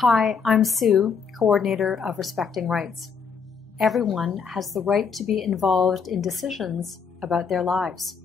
Hi, I'm Sue, coordinator of Respecting Rights. Everyone has the right to be involved in decisions about their lives,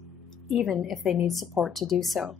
even if they need support to do so.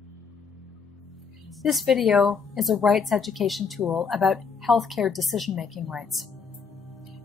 This video is a rights education tool about healthcare decision making rights.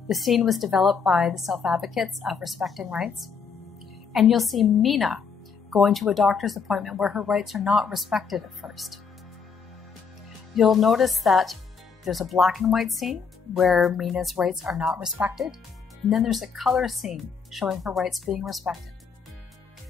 The scene was developed by the self advocates of Respecting Rights, and you'll see Mina going to a doctor's appointment where her rights are not respected at first. You'll notice that there's a black and white scene where Mina's rights are not respected, and then there's a color scene showing her rights being respected.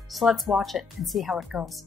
So let's watch it and see how it goes.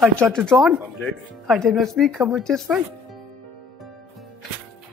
Hi, Dr. John. I'm Dave. Hi, Dave. Nice to meet. Come with this way.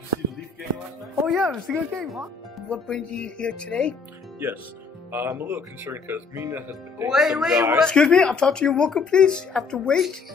See the Leaf game last night? Oh, yeah, it's a good game, huh? What brings you here today? Yes. Uh, I'm a little concerned because Mina has been dating Wait, some wait, guy. what? Excuse me, I'll talk to your worker, please. You have to wait.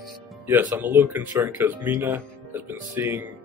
Yes, I'm a little concerned because Mina has been seeing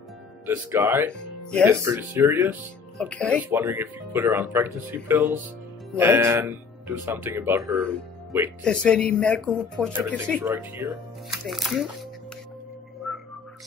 this guy. Yes. It's pretty serious. Okay. I Okay. was wondering if you put her on pregnancy pills Right. and do something about her weight. Is there any medical reports I can see? Everything's right here. Thank you.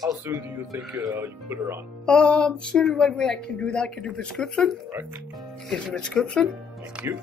How soon do you think uh, you put her on? Um, soon right away I can do that. I can do prescription. All right. Here's a prescription. Thank you.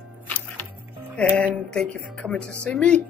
And thank you for coming to see me.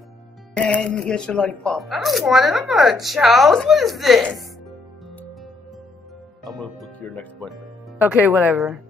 And here's your lollipop. I don't want it. I'm not a child. What is this? I'm going to book your next appointment. Okay, whatever.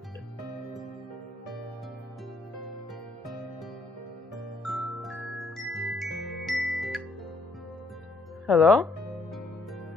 Hello?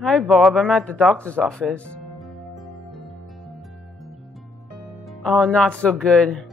Hi, Bob. I'm at the doctor's office. Oh, not so good.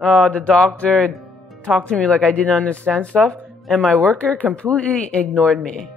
Uh, the doctor talked to me like I didn't understand stuff, and my worker completely ignored me.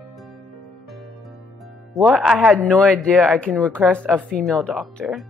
What? I had no idea I can request a female doctor.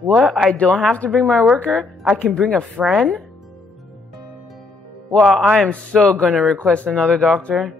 What? I don't have to bring my worker? I can bring a friend? Well, I am so gonna request another doctor.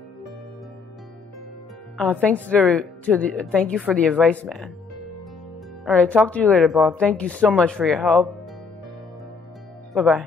Uh, thanks to the, to the thank you for the advice, man. All right, talk to you later, Bob. Thank you so much for your help. Bye bye.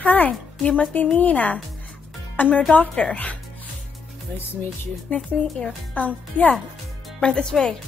Hi, you must be Mina. I'm your doctor. Nice to meet you. Nice to meet you. Um, yeah, right this way.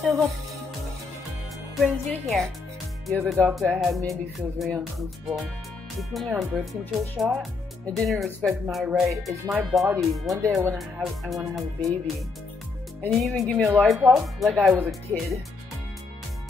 So what brings you here? The other doctor I had made me feel very uncomfortable. He put me on birth control shot and didn't respect my right. It's my body. One day I want to have I want to have a baby, and he even gave me a lollipop like I was a kid.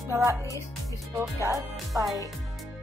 Well, at least you spoke up by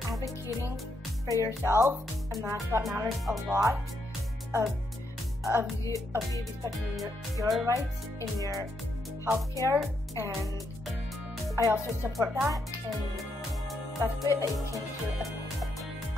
advocating for yourself, and that's what matters a lot. Of of you of you respecting your, your rights in your healthcare, and I also support that. And that's great that you came to a,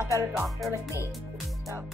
a, a better doctor like me. So,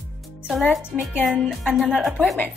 so let's make an another appointment.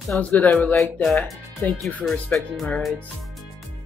Sounds good. I would like that. Thank you for respecting my rights.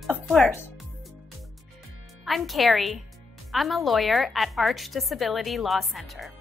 Of course. I'm Carrie. I'm a lawyer at Arch Disability Law Center,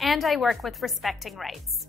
and I work with Respecting Rights.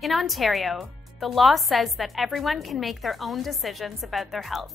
In Ontario, the law says that everyone can make their own decisions about their health.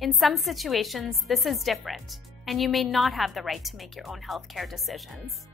In some situations, this is different, and you may not have the right to make your own healthcare decisions.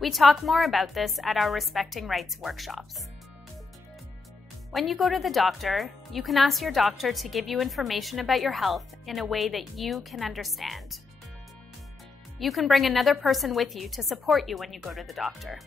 We talk more about this at our Respecting Rights workshops. When you go to the doctor, you can ask your doctor to give you information about your health in a way that you can understand. You can bring another person with you to support you when you go to the doctor.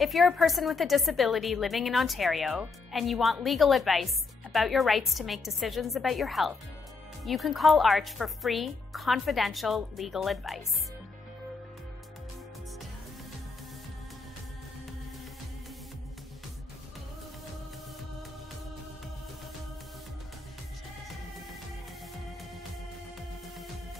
If you're a person with a disability living in Ontario and you want legal advice about your rights to make decisions about your health, you can call Arch for free, confidential legal advice.